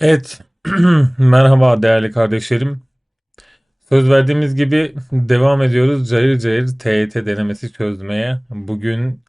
Evet, merhaba değerli kardeşlerim. Söz verdiğimiz gibi devam ediyoruz cayır cayır TYT denemesi çözmeye. Bugün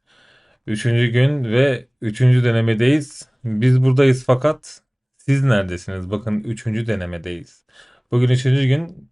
üçüncü gün ve üçüncü denemedeyiz. Biz buradayız fakat siz neredesiniz? Bakın üçüncü denemedeyiz. Bugün üçüncü gün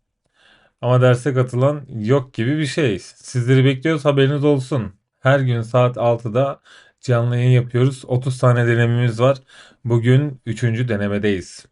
ama derse katılan yok gibi bir şey. Sizleri bekliyoruz haberiniz olsun. Her gün saat 6'da canlı yayın yapıyoruz. 30 tane denememiz var. Bugün üçüncü denemedeyiz.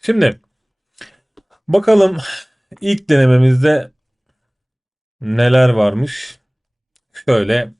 Şimdi bakalım ilk denememizde neler varmış. Şöyle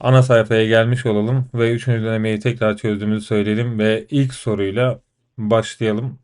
ana sayfaya gelmiş olalım ve üçüncü denemeyi tekrar çözdüğümüzü söyleyelim ve ilk soruyla başlayalım.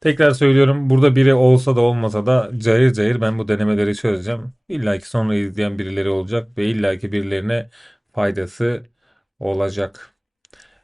Tekrar söylüyorum burada biri olsa da olmasa da cayır cayır ben bu denemeleri çözeceğim. İlla ki sonra izleyen birileri olacak ve illa ki birilerine faydası olacak.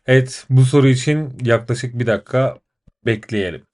Evet bu soru için yaklaşık bir dakika bekleyelim.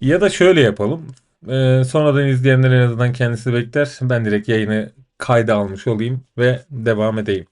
Ya da şöyle yapalım. Ee, sonradan izleyenler en azından kendisi bekler. Ben direkt yayını kayda almış olayım ve devam edeyim.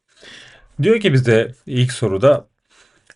Diyor ki bize ilk soruda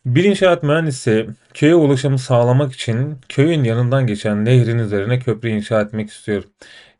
bir inşaat mühendisi köye ulaşımı sağlamak için köyün yanından geçen nehrin üzerine köprü inşa etmek istiyor.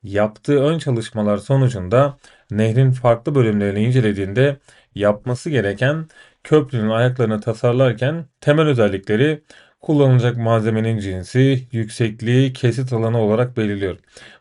Yaptığı ön çalışmalar sonucunda nehrin farklı bölümlerini incelediğinde yapması gereken köprünün ayaklarını tasarlarken temel özellikleri kullanılacak malzemenin cinsi, yüksekliği, kesit alanı olarak belirliyor.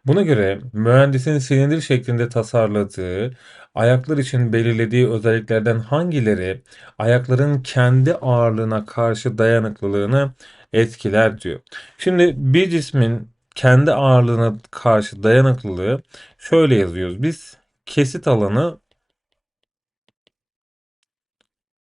Buna göre mühendisin silindir şeklinde tasarladığı, ayaklar için belirlediği özelliklerden hangileri ayakların kendi ağırlığına karşı dayanıklılığını etkiler diyor. Şimdi bir cismin kendi ağırlığına karşı dayanıklılığı şöyle yazıyoruz. Biz kesit alanı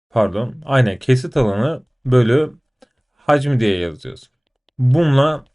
pardon aynen kesit alanı bölü hacmi diye yazıyoruz. Bununla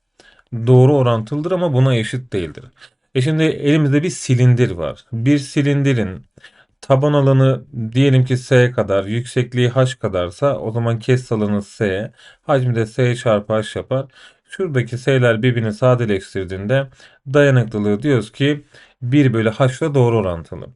doğru orantılıdır ama buna eşit değildir. E şimdi elimizde bir silindir var. Bir silindirin taban alanı diyelim ki S kadar, yüksekliği H kadarsa o zaman kes alanı S, hacmi de S çarpı H yapar. Şuradaki S'ler birbirini sadeleştirdiğinde dayanıklılığı diyoruz ki 1 bölü H ile doğru orantılı.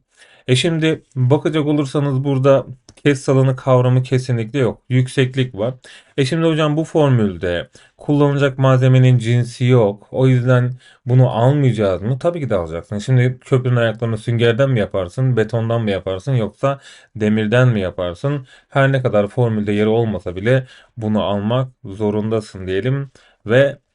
E şimdi bakacak olursanız burada kes alanı kavramı kesinlikle yok. Yükseklik var. E şimdi hocam bu formülde kullanılacak malzemenin cinsi yok. O yüzden bunu almayacağız mı? Tabii ki de alacaksın. Şimdi köprünün ayaklarını süngerden mi yaparsın, betondan mı yaparsın yoksa demirden mi yaparsın? Her ne kadar formülde yeri olmasa bile bunu almak zorundasın diyelim ve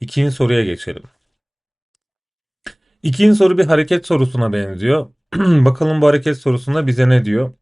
ikinci soruya geçelim. İkinci soru bir hareket sorusuna benziyor. Bakalım bu hareket sorusunda bize ne diyor?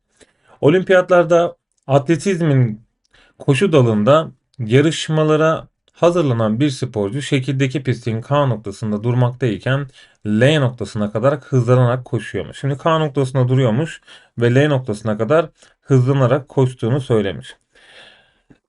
Olimpiyatlarda atletizmin koşu dalında yarışmalara hazırlanan bir sporcu şekildeki pistin K noktasında durmaktayken L noktasına kadar hızlanarak koşuyormuş. Şimdi K noktasında duruyormuş ve L noktasına kadar hızlanarak koştuğunu söylemiş.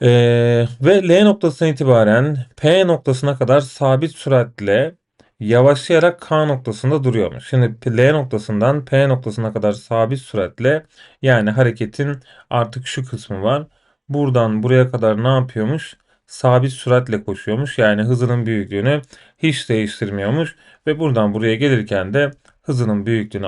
Ee, ve L noktasından itibaren P noktasına kadar sabit süratle yavaşlayarak K noktasında duruyormuş. Şimdi L noktasından P noktasına kadar sabit süratle yani hareketin artık şu kısmı var. Buradan buraya kadar ne yapıyormuş? Sabit süratle koşuyormuş. Yani hızının büyüklüğünü hiç değiştirmiyormuş. Ve buradan buraya gelirken de hızının büyüklüğünü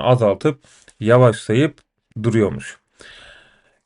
azaltıp yavaşlayıp duruyormuş.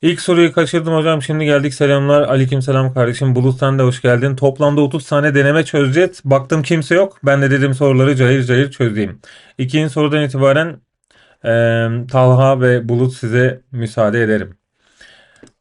İlk soruyu kaçırdım hocam. Şimdi geldik. Selamlar. Aleyküm selam kardeşim. Bulut sen de hoş geldin. Toplamda 30 tane deneme çözeceğiz. Baktım kimse yok. Ben de dedim soruları cayır cayır çözeyim. İkinci sorudan itibaren e, Talha ve Bulut size müsaade ederim.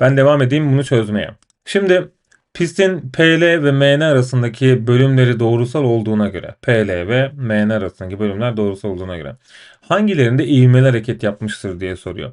Ben devam edeyim bunu çözmeye. Şimdi pistin PL ve MN arasındaki bölümleri doğrusal olduğuna göre PL ve MN arasındaki bölümler doğrusal olduğuna göre hangilerinde ivmeli hareket yapmıştır diye soruyor.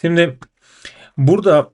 Şimdi Burada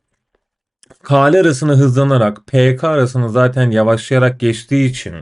KL arasını hızlanarak PK arasını zaten yavaşlayarak geçtiği için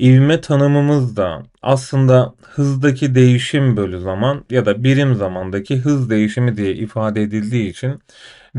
ivme tanımımız da aslında hızdaki değişim bölü zaman ya da birim zamandaki hız değişimi diye ifade edildiği için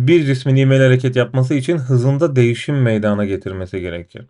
bir cismin ivmeli hareket yapması için hızında değişim meydana getirmesi gerekir.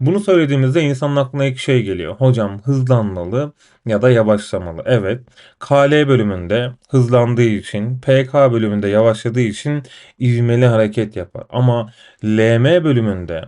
Bunu söylediğimizde insanın aklına ilk şey geliyor. Hocam hızlanmalı ya da yavaşlamalı. Evet. KL bölümünde hızlandığı için, PK bölümünde yavaşladığı için ivmeli hareket yapar. Ama LM bölümünde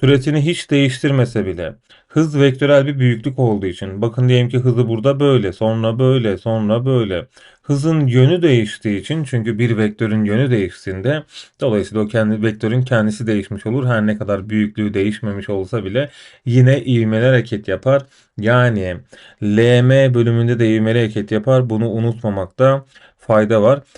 süretini hiç değiştirmese bile Hız vektörel bir büyüklük olduğu için. Bakın diyelim ki hızı burada böyle, sonra böyle, sonra böyle. Hızın yönü değiştiği için çünkü bir vektörün yönü değiştiğinde dolayısıyla o kendi vektörün kendisi değişmiş olur. Her ne kadar büyüklüğü değişmemiş olsa bile yine ivmeli hareket yapar. Yani LM bölümünde de ivmeli hareket yapar. Bunu unutmamakta fayda var.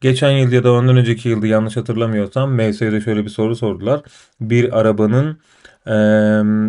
Geçen yıl ya da ondan önceki yılda yanlış hatırlamıyorsam MS'de şöyle bir soru sordular. Bir arabanın e,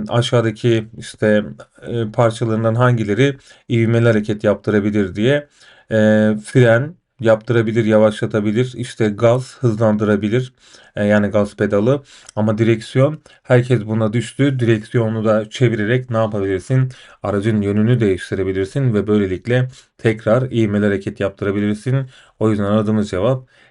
aşağıdaki işte e, parçalarından hangileri ivmeli hareket yaptırabilir diye e, fren yaptırabilir, yavaşlatabilir, işte gaz hızlandırabilir, e, yani gaz pedalı ama direksiyon herkes buna düştü. Direksiyonu da çevirerek ne yapabilirsin? Aracın yönünü değiştirebilirsin ve böylelikle tekrar ivmeli hareket yaptırabilirsin. O yüzden aradığımız cevap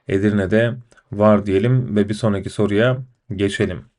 Edirne'de var diyelim ve bir sonraki soruya geçelim.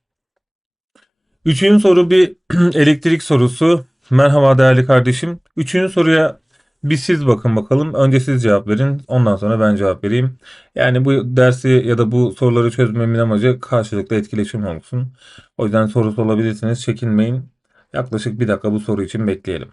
Üçüncü soru bir elektrik sorusu. Merhaba değerli kardeşim. Üçüncü soruya bir siz bakın bakalım. Önce siz cevap verin. Ondan sonra ben cevap vereyim. Yani bu dersi ya da bu soruları çözmemin amacı karşılıklı etkileşim olsun. O yüzden sorusu olabilirsiniz. Çekinmeyin. Yaklaşık bir dakika bu soru için bekleyelim.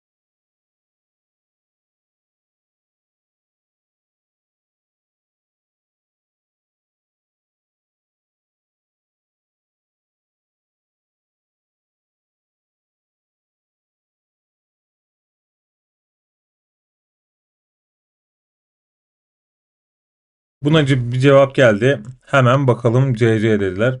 Buna bir cevap geldi. Hemen bakalım CC dediler.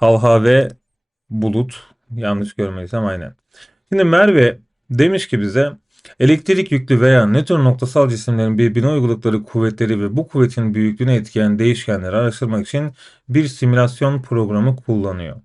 Talha ve Bulut. Yanlış görmediysem aynen. Şimdi Merve demiş ki bize elektrik yüklü veya nötr noktasal cisimlerin birbirine uyguladıkları kuvvetleri ve bu kuvvetin büyüklüğüne etkileyen değişkenleri araştırmak için bir simülasyon programı kullanıyor.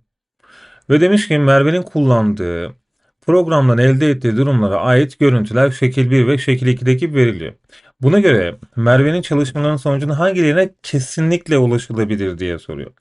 Ve demiş ki Merve'nin kullandığı programdan elde ettiği durumlara ait görüntüler şekil 1 ve şekil 2'deki veriliyor. Buna göre Merve'nin çalışmalarının sonucunun hangilerine kesinlikle ulaşılabilir diye soruyor.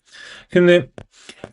Şimdi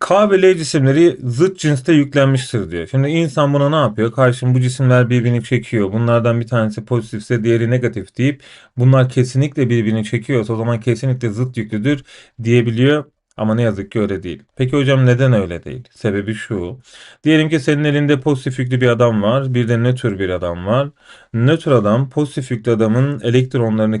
K ve L cisimleri zıt cinste yüklenmiştir diyor. Şimdi insan buna ne yapıyor? Karşım bu cisimler birbirini çekiyor. Bunlardan bir tanesi pozitifse diğeri negatif deyip bunlar kesinlikle birbirini çekiyorsa o zaman kesinlikle zıt yüklüdür diyebiliyor. Ama ne yazık ki öyle değil. Peki hocam neden öyle değil? Sebebi şu. Diyelim ki senin elinde pozitif yüklü bir adam var. Bir de nötr bir adam var. Nötr adam pozitif yüklü adamın elektronlarını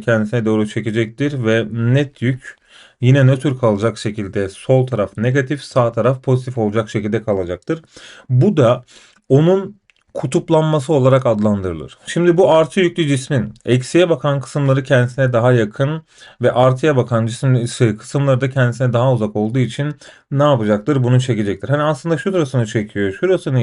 kendisine doğru çekecektir ve net yük yine nötr kalacak şekilde sol taraf negatif sağ taraf pozitif olacak şekilde kalacaktır. Bu da onun kutuplanması olarak adlandırılır. Şimdi bu artı yüklü cismin eksiye bakan kısımları kendisine daha yakın ve artıya bakan cisim şey, kısımları da kendisine daha uzak olduğu için ne yapacaktır? Bunu çekecektir. Hani aslında şurasını çekiyor, şurasını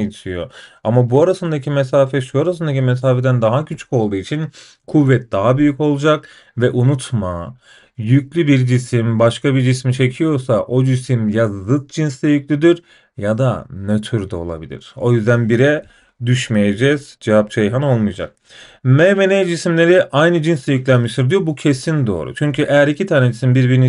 itiyor. Ama bu arasındaki mesafe şu arasındaki mesafeden daha küçük olduğu için kuvvet daha büyük olacak ve unutma yüklü bir cisim başka bir cismi çekiyorsa o cisim ya zıt cinste yüklüdür ya da nötr de olabilir. O yüzden bire düşmeyeceğiz. Cevap Ceyhan olmayacak. M ve N cisimleri aynı cinsle yüklenmiştir diyor. Bu kesin doğru. Çünkü eğer iki tane cisim birbirini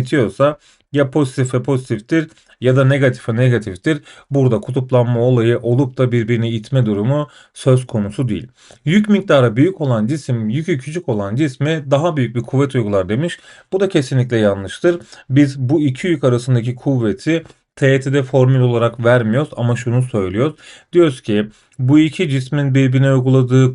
itiyorsa ya pozitif ve pozitiftir ya da negatif ve negatiftir. Burada kutuplanma olayı olup da birbirini itme durumu söz konusu değil. Yük miktarı büyük olan cisim yükü küçük olan cisme daha büyük bir kuvvet uygular demiş. Bu da kesinlikle yanlıştır. Biz bu iki yük arasındaki kuvveti TYT'de formül olarak vermiyoruz ama şunu söylüyoruz. Diyoruz ki bu iki cismin birbirine uyguladığı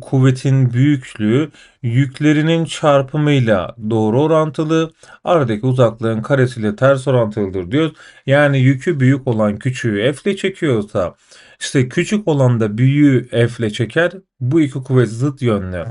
kuvvetin büyüklüğü yüklerinin çarpımıyla doğru orantılı, aradaki uzaklığın karesiyle ters orantılıdır diyoruz. Yani yükü büyük olan küçüğü F ile çekiyorsa işte küçük olan da büyüğü F ile çeker. Bu iki kuvvet zıt yönlü.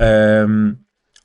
Ee,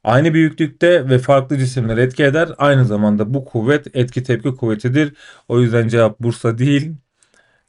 Aynı büyüklükte ve farklı cisimler etki eder. Aynı zamanda bu kuvvet etki tepki kuvvetidir. O yüzden cevap Bursa değil,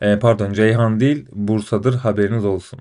e, pardon Ceyhan değil, Bursa'dır haberiniz olsun.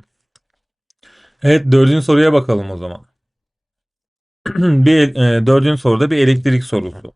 Evet dördüncü soruya bakalım o zaman. bir e, dördüncü soruda bir elektrik sorusu.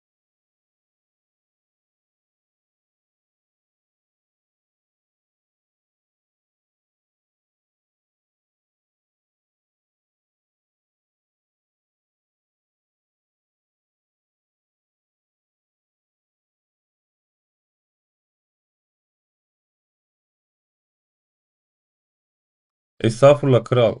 Estağfurullah kral.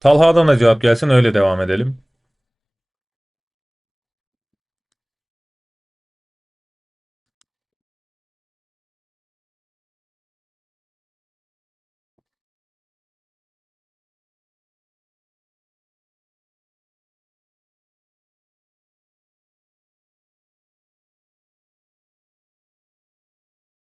Talha'dan da cevap gelsin öyle devam edelim.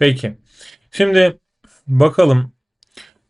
Peki. Şimdi bakalım.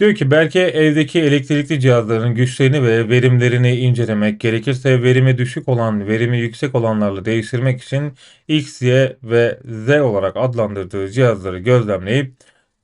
Diyor ki belki evdeki elektrikli cihazların güçlerini ve verimlerini incelemek, gerekirse verimi düşük olan, verimi yüksek olanlarla değiştirmek için X, Y ve Z olarak adlandırdığı cihazları gözlemleyip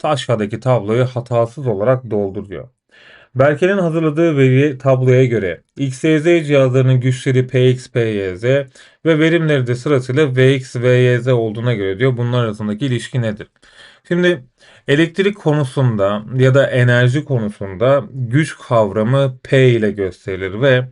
aşağıdaki tabloyu hatasız olarak dolduruyor. Berke'nin hazırladığı veri tabloya göre XYZ cihazlarının güçleri PX, PYZ ve verimleri de sırasıyla VX, VYZ olduğuna göre diyor bunlar arasındaki ilişki nedir? Şimdi elektrik konusunda ya da enerji konusunda güç kavramı P ile gösterilir ve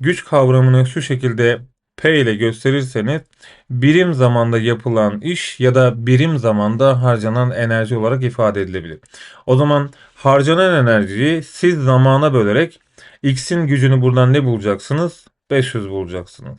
güç kavramını şu şekilde P ile gösterirseniz birim zamanda yapılan iş ya da birim zamanda harcanan enerji olarak ifade edilebilir. O zaman harcanan enerjiyi siz zamana bölerek x'in gücünü buradan ne bulacaksınız? 500 bulacaksınız.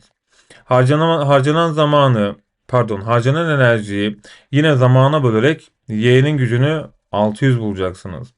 Harcanan, harcanan zamanı pardon harcanan enerjiyi yine zamana bölerek y'nin gücünü 600 bulacaksınız.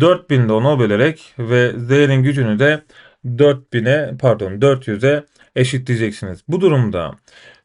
4000 de ona bölerek ve z'nin gücünü de 4000'e pardon 400'e eşitleyeceksiniz. Bu durumda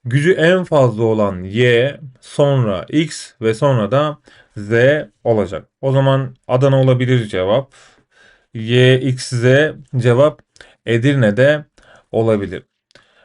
gücü en fazla olan y, sonra x ve sonra da z olacak. O zaman Adana olabilir cevap. Y, x, z cevap Edirne'de olabilir.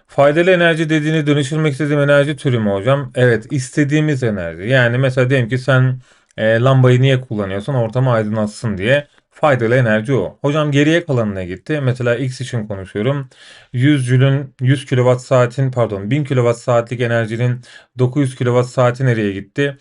Faydalı enerji dediğini dönüştürmek istediğim enerji türü mü hocam? Evet istediğimiz enerji. Yani mesela diyelim ki sen e, lambayı niye kullanıyorsun? Ortamı aydınlatsın diye. Faydalı enerji o. Hocam geriye kalanı ne gitti? Mesela X için konuşuyorum. 100 jülün 100 kWh saatin pardon 1000 kWh saatlik enerjinin 900 kWh saati nereye gitti?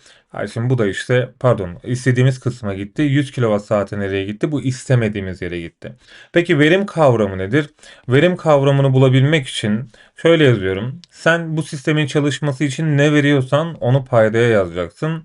Şimdi bu da işte pardon istediğimiz kısma gitti. 100 kWh saati nereye gitti? Bu istemediğimiz yere gitti. Peki verim kavramı nedir? Verim kavramını bulabilmek için şöyle yazıyorum. Sen bu sistemin çalışması için ne veriyorsan onu paydaya yazacaksın.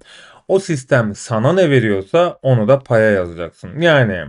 O sistem sana ne veriyorsa onu da paya yazacaksın. Yani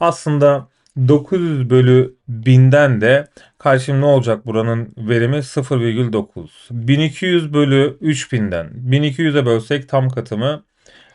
aslında 900 bölü 1000'den de karşım ne olacak buranın verimi 0,9. 1200 bölü 3000'den 1200'e bölsek tam katımı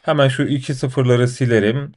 hemen şu iki sıfırları silerim.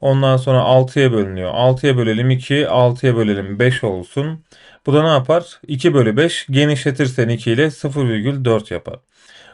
Ondan sonra 6'ya bölünüyor. 6'ya bölelim 2, 6'ya bölelim 5 olsun. Bu da ne yapar? 2 bölü 5 genişletirsen 2 ile 0,4 yapar.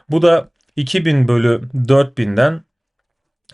Bu da 2000 bölü 4000'den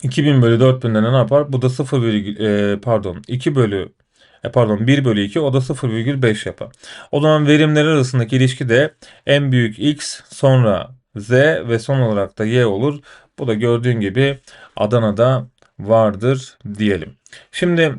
2000 bölü 4000'den ne yapar? Bu da 0, e, pardon 2 bölü e, pardon 1 bölü 2 o da 0,5 yapar. O zaman verimler arasındaki ilişki de en büyük x sonra z ve son olarak da y olur. Bu da gördüğün gibi Adana'da vardır diyelim. Şimdi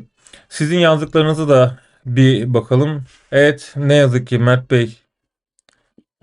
sizin yazdıklarınızı da bir bakalım. Evet ne yazık ki Mert Bey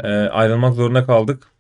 e, ayrılmak zorunda kaldık.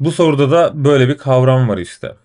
Bu soruda da böyle bir kavram var işte.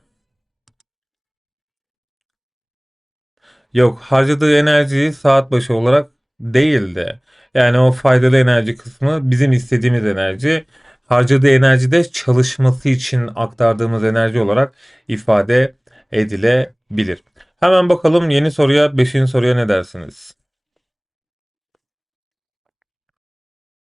Yok harcadığı enerjiyi saat başı olarak değil de yani o faydalı enerji kısmı bizim istediğimiz enerji. Harcadığı enerji de çalışması için aktardığımız enerji olarak ifade edilebilir. Hemen bakalım yeni soruya 5. soruya ne dersiniz?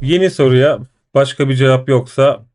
Yeni soruya başka bir cevap yoksa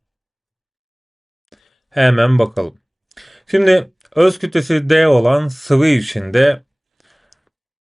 hemen bakalım. Şimdi öz kütlesi D olan sıvı içinde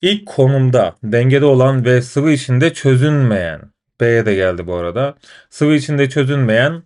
İlk konumda dengede olan ve sıvı içinde çözünmeyen B'ye de geldi bu arada. Sıvı içinde çözünmeyen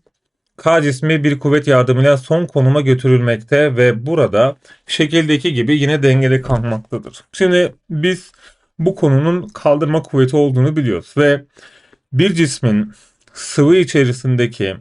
K cismi bir kuvvet yardımıyla son konuma götürülmekte ve burada şekildeki gibi yine dengede kalmaktadır. Şimdi biz bu konunun kaldırma kuvveti olduğunu biliyoruz ve bir cismin sıvı içerisindeki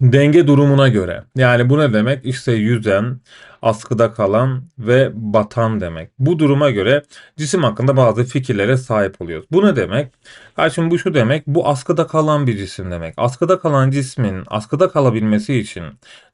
denge durumuna göre yani bu ne demek? İşte yüzen, askıda kalan ve batan demek. Bu duruma göre cisim hakkında bazı fikirlere sahip oluyoruz. Bu ne demek? Karşım bu şu demek. Bu askıda kalan bir cisim demek. Askıda kalan cismin askıda kalabilmesi için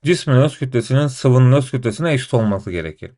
cismin öz kütlesinin sıvının öz kütlesine eşit olması gerekir.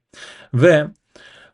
Ve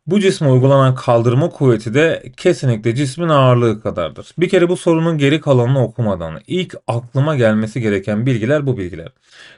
bu cisme uygulanan kaldırma kuvveti de kesinlikle cismin ağırlığı kadardır. Bir kere bu sorunun geri kalanını okumadan ilk aklıma gelmesi gereken bilgiler bu bilgiler.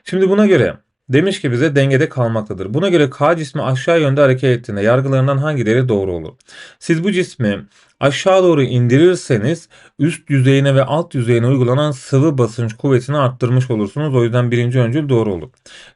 Şimdi buna göre demiş ki bize dengede kalmaktadır. Buna göre K cismi aşağı yönde hareket ettiğinde yargılarından hangileri doğru olur? Siz bu cismi aşağı doğru indirirseniz üst yüzeyine ve alt yüzeyine uygulanan sıvı basınç kuvvetini arttırmış olursunuz. O yüzden birinci öncül doğru olur.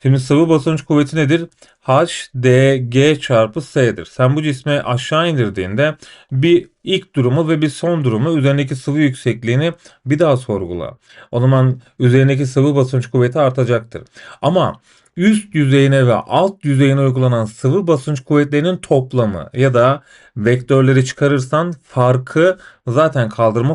Şimdi sıvı basınç kuvveti nedir? H, D, G çarpı S'dir. Sen bu cismi aşağı indirdiğinde bir ilk durumu ve bir son durumu üzerindeki sıvı yüksekliğini bir daha sorgula. O zaman üzerindeki sıvı basınç kuvveti artacaktır. Ama üst yüzeyine ve alt yüzeyine uygulanan sıvı basınç kuvvetlerinin toplamı ya da vektörleri çıkarırsan farkı zaten kaldırma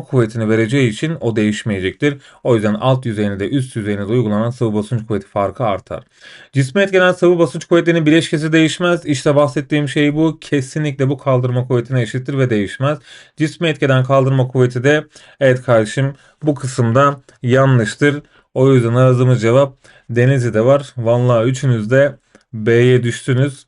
kuvvetini vereceği için o değişmeyecektir. O yüzden alt yüzeyine de üst yüzeyine de uygulanan sıvı basınç kuvveti farkı artar. Cisme etkilenen sıvı basınç kuvvetlerinin bileşkesi değişmez. İşte bahsettiğim şey bu. Kesinlikle bu kaldırma kuvvetine eşittir ve değişmez. Cisme etkilenen kaldırma kuvveti de evet kardeşim bu kısımda yanlıştır. O yüzden aradığımız cevap Denizli'de var. Vallahi üçünüz de B'ye düştünüz.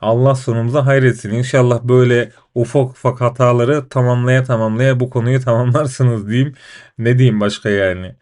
Allah sonumuza hayretsin. İnşallah böyle ufak ufak hataları tamamlaya tamamlaya bu konuyu tamamlarsınız diyeyim. Ne diyeyim başka yani.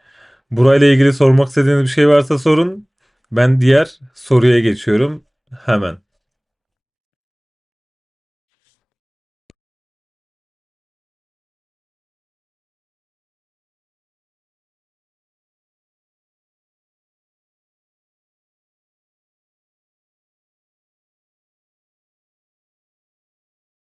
Burayla ilgili sormak istediğiniz bir şey varsa sorun. Ben diğer soruya geçiyorum. Hemen.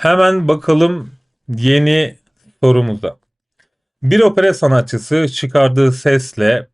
Hemen bakalım yeni sorumuza. Bir opera sanatçısı çıkardığı sesle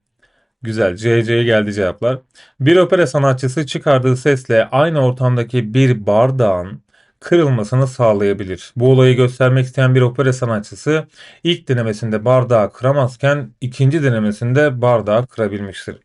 güzel CC'ye geldi cevaplar. Bir opera sanatçısı çıkardığı sesle aynı ortamdaki bir bardağın kırılmasını sağlayabilir. Bu olayı göstermek isteyen bir opera sanatçısı ilk denemesinde bardağı kıramazken ikinci denemesinde bardağı kırabilmiştir.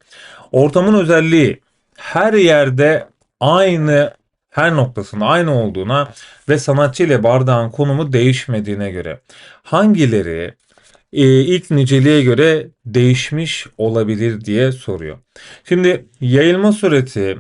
Ortamın özelliği her yerde aynı her noktasında aynı olduğuna ve sanatçı ile bardağın konumu değişmediğine göre hangileri e, ilk niceliğe göre değişmiş olabilir diye soruyor. Şimdi yayılma süreti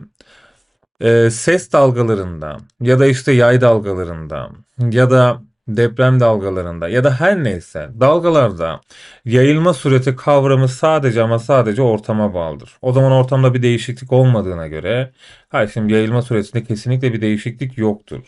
e, ses dalgalarında ya da işte yay dalgalarında ya da deprem dalgalarında ya da her neyse dalgalarda yayılma süreti kavramı sadece ama sadece ortama bağlıdır. O zaman ortamda bir değişiklik olmadığına göre hayır şimdi yayılma süresinde kesinlikle bir değişiklik yoktur.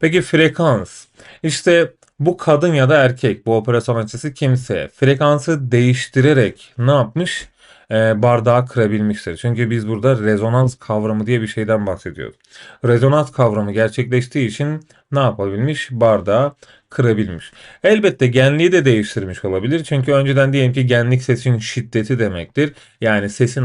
Peki frekans işte bu kadın ya da erkek bu opera sanatçısı kimse frekansı değiştirerek ne yapmış? e, bardağı kırabilmiştir. Çünkü biz burada rezonans kavramı diye bir şeyden bahsediyoruz. Rezonans kavramı gerçekleştiği için ne yapabilmiş? Bardağı kırabilmiş. Elbette genliği de değiştirmiş olabilir. Çünkü önceden diyelim ki genlik sesin şiddeti demektir. Yani sesin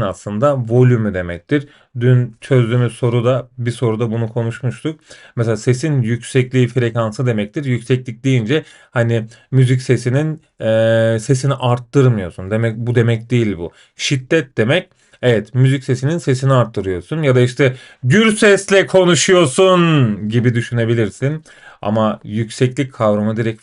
aslında volümü demektir. Dün çözdüğümüz soruda bir soruda bunu konuşmuştuk. Mesela sesin yüksekliği frekansı demektir. Yükseklik deyince hani müzik sesinin e, sesini arttırmıyorsun. Demek bu demek değil bu. Şiddet demek Evet müzik sesinin sesini arttırıyorsun ya da işte gür sesle konuşuyorsun gibi düşünebilirsin. Ama yükseklik kavramı direkt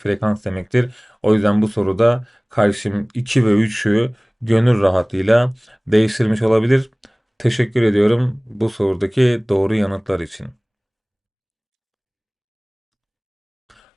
frekans demektir. O yüzden bu soruda karşım 2 ve 3'ü gönül rahatlığıyla değiştirmiş olabilir. Teşekkür ediyorum bu sorudaki doğru yanıtlar için.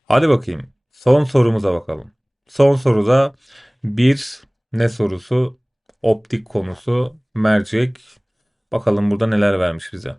Hadi bakayım. Son sorumuza bakalım. Son soruda bir ne sorusu? Optik konusu, mercek. Bakalım burada neler vermiş bize.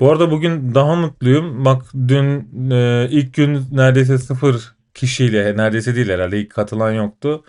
Bu arada bugün daha mutluyum. Bak dün e, ilk gün neredeyse sıfır kişiyle, neredeyse değil herhalde ilk katılan yoktu.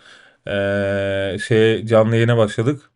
E, şey canlı yayına başladık.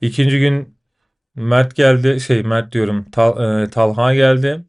İkinci gün Mert geldi, şey Mert diyorum, Tal, e, Talha geldi.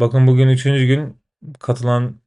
Bakın bugün üçüncü gün katılan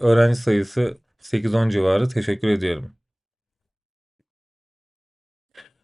öğrenci sayısı 8-10 civarı. Teşekkür ediyorum.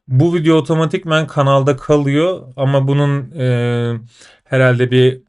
Bu video otomatikmen kanalda kalıyor ama bunun e, herhalde bir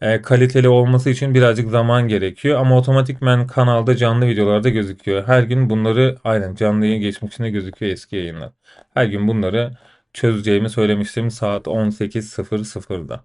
e, kaliteli olması için birazcık zaman gerekiyor. Ama otomatikmen kanalda canlı videolarda gözüküyor. Her gün bunları aynen canlı yayın geçmişinde gözüküyor eski yayınlar. Her gün bunları çözeceğimi söylemiştim saat 18.00'da.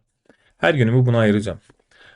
Her günümü buna ayıracağım.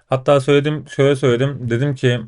Hatta söyledim, şöyle söyledim. Dedim ki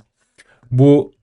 bu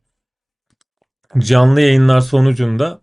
canlı yayınlar sonucunda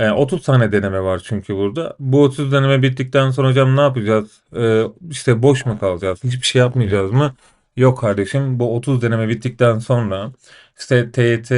e, 30 tane deneme var çünkü burada. Bu 30 deneme bittikten sonra hocam ne yapacağız? E, işte boş mu kalacağız? Hiçbir şey yapmayacağız mı? Yok kardeşim bu 30 deneme bittikten sonra işte TYT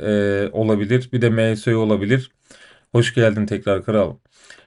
e, olabilir bir de MSÖ olabilir. Hoş geldin tekrar kral.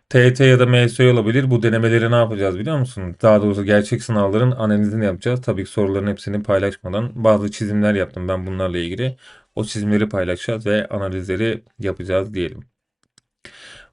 TYT ya da MSÖ olabilir. Bu denemeleri ne yapacağız biliyor musun? Daha doğrusu gerçek sınavların analizini yapacağız. Tabii ki soruların hepsini paylaşmadan bazı çizimler yaptım ben bunlarla ilgili. O çizimleri paylaşacağız ve analizleri yapacağız diyelim.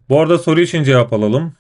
Bu arada soru için cevap alalım.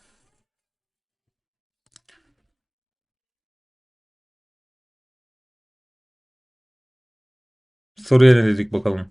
Soruya ne dedik bakalım.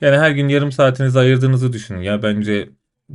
Yani her gün yarım saatinizi ayırdığınızı düşünün. Ya bence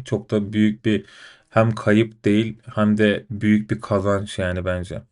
çok da büyük bir hem kayıp değil hem de büyük bir kazanç yani bence.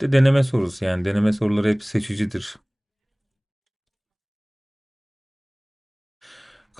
De deneme sorusu yani deneme soruları hep seçicidir.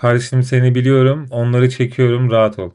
Kardeşim seni biliyorum. Onları çekiyorum. Rahat ol.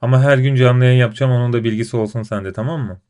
Ama her gün canlı yayın yapacağım. Onun da bilgisi olsun sende tamam mı?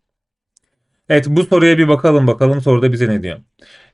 Evet bu soruya bir bakalım bakalım soruda bize ne diyor.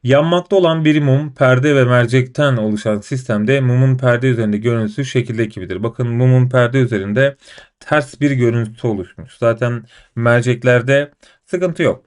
Yanmakta olan bir mum perde ve mercekten oluşan sistemde mumun perde üzerinde görüntüsü şekilde gibidir. Bakın mumun perde üzerinde ters bir görüntü oluşmuş. Zaten merceklerde sıkıntı yok.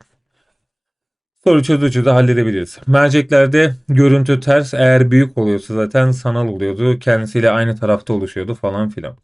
Soru çözü çözü halledebiliriz. Merceklerde görüntü ters eğer büyük oluyorsa zaten sanal oluyordu. Kendisiyle aynı tarafta oluşuyordu falan filan.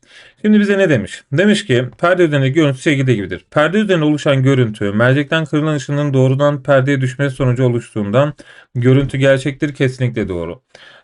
Şimdi bize ne demiş? Demiş ki perde üzerindeki görüntü şekilde gibidir. Perde üzerinde oluşan görüntü mercekten kırılan ışının doğrudan perdeye düşmesi sonucu oluştuğundan görüntü gerçektir kesinlikle doğru.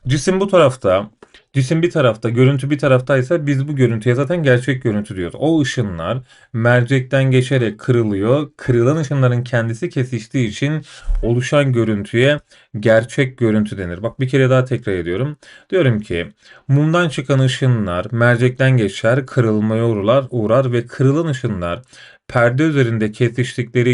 Cisim bu tarafta Cisim bir tarafta, görüntü bir taraftaysa biz bu görüntüye zaten gerçek görüntü diyoruz. O ışınlar mercekten geçerek kırılıyor. Kırılan ışınların kendisi kesiştiği için oluşan görüntüye gerçek görüntü denir. Bak bir kere daha tekrar ediyorum. Diyorum ki mumdan çıkan ışınlar mercekten geçer, kırılmaya uğrar, uğrar ve kırılan ışınlar perde üzerinde kesiştikleri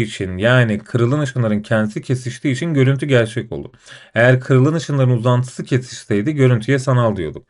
için yani kırılan ışınların kendisi kesiştiği için görüntü gerçek olur. Eğer kırılan ışınların uzantısı kesişseydi görüntüye sanal diyorduk.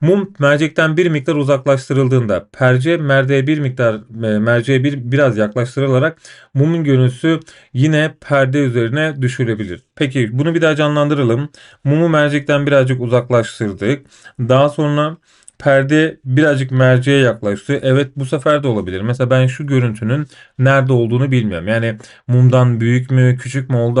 Mum mercekten bir miktar uzaklaştırıldığında perce merceğe bir miktar e, merceğe bir biraz yaklaştırılarak mumun görüntüsü yine perde üzerine düşürebilir. Peki bunu bir daha canlandıralım. Mumu mercekten birazcık uzaklaştırdık. Daha sonra perde birazcık merceğe yaklaştı. Evet bu sefer de olabilir. Mesela ben şu görüntünün nerede olduğunu bilmiyorum. Yani mumdan büyük mü küçük mü olduğu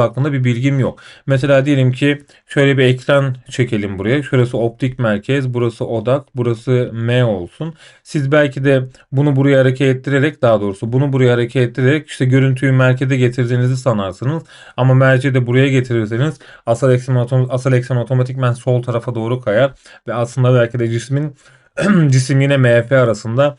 hakkında bir bilgim yok. Mesela diyelim ki şöyle bir ekran çekelim buraya. Şurası optik merkez, burası odak, burası M olsun. Siz belki de bunu buraya hareket ettirerek daha doğrusu bunu buraya hareket ettirerek işte görüntüyü merkeze getirdiğinizi sanarsınız. Ama merceği de buraya getirirseniz asal eksen, asal eksen otomatikmen sol tarafa doğru kayar ve aslında belki de cismin cisim yine MF arasında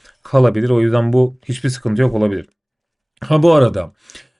kalabilir. O yüzden bu hiçbir sıkıntı yok olabilir. Ha bu arada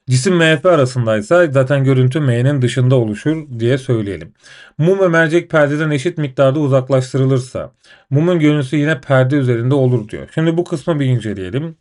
cisim MF arasındaysa zaten görüntü M'nin dışında oluşur diye söyleyelim. Mum ve mercek perdeden eşit miktarda uzaklaştırılırsa mumun görüntüsü yine perde üzerinde olur diyor. Şimdi bu kısmı bir inceleyelim.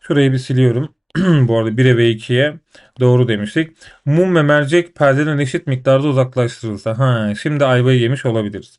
Şurayı bir siliyorum. bu arada 1'e ve 2'ye doğru demiştik. Mum ve mercek perdeden eşit miktarda uzaklaştırılsa. Ha, şimdi ayvayı yemiş olabiliriz.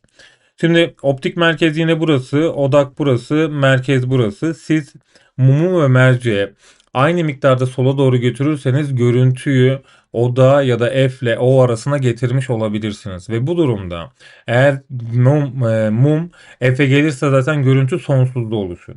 Şimdi optik merkez yine burası, odak burası, merkez burası. Siz mumu ve merceğe aynı miktarda sola doğru götürürseniz görüntüyü o da ya da F ile O arasına getirmiş olabilirsiniz. Ve bu durumda eğer mum, e, mum F'e gelirse zaten görüntü sonsuzda oluşur.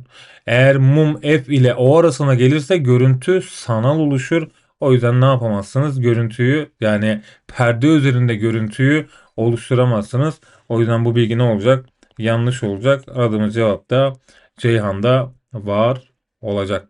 Eğer mum F ile O arasına gelirse görüntü sanal oluşur. O yüzden ne yapamazsınız? Görüntüyü yani perde üzerinde görüntüyü oluşturamazsınız. O yüzden bu bilgi ne olacak? Yanlış olacak. Aradığımız cevap da Ceyhan'da var olacak.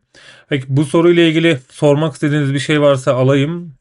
Peki bu soruyla ilgili sormak istediğiniz bir şey varsa alayım.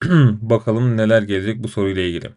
Bakalım neler gelecek bu soruyla ilgili.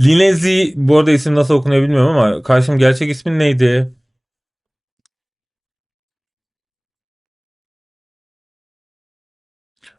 Linezi bu arada isim nasıl okunuyor bilmiyorum ama karşım gerçek ismin neydi?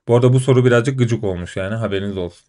Bu arada bu soru birazcık gıcık olmuş yani haberiniz olsun.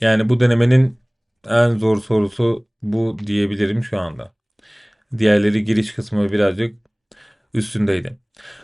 Yani bu denemenin en zor sorusu bu diyebilirim şu anda. Diğerleri giriş kısmı birazcık üstündeydi.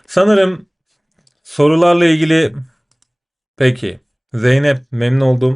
Sanırım sorularla ilgili peki Zeynep memnun oldum.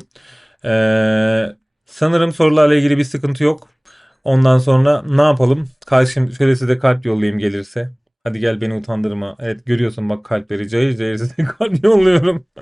Ee, sanırım sorularla ilgili bir sıkıntı yok. Ondan sonra ne yapalım? Karşım şöyle size kalp yollayayım gelirse. Hadi gel beni utandırma. Evet görüyorsun bak kalpleri cayır cayır size kalp yolluyorum.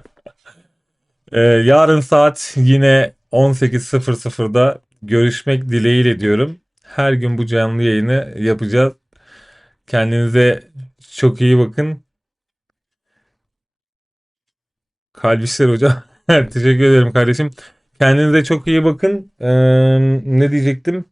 Ee, yarın saat yine 18.00'da görüşmek dileğiyle diyorum. Her gün bu canlı yayını yapacağız. Kendinize çok iyi bakın. Kalbişler hocam. Teşekkür ederim kardeşim. Kendinize çok iyi bakın. Ee, ne diyecektim?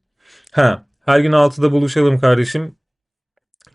Ha, her gün 6'da buluşalım kardeşim.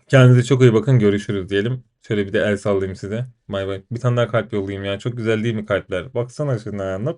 Kendinize çok iyi bakın. Görüşürüz diyelim. Şöyle bir de el sallayayım size. Bay bay. Bir tane daha kalp yollayayım ya. Çok güzel değil mi kalpler? Baksana şuna. Ne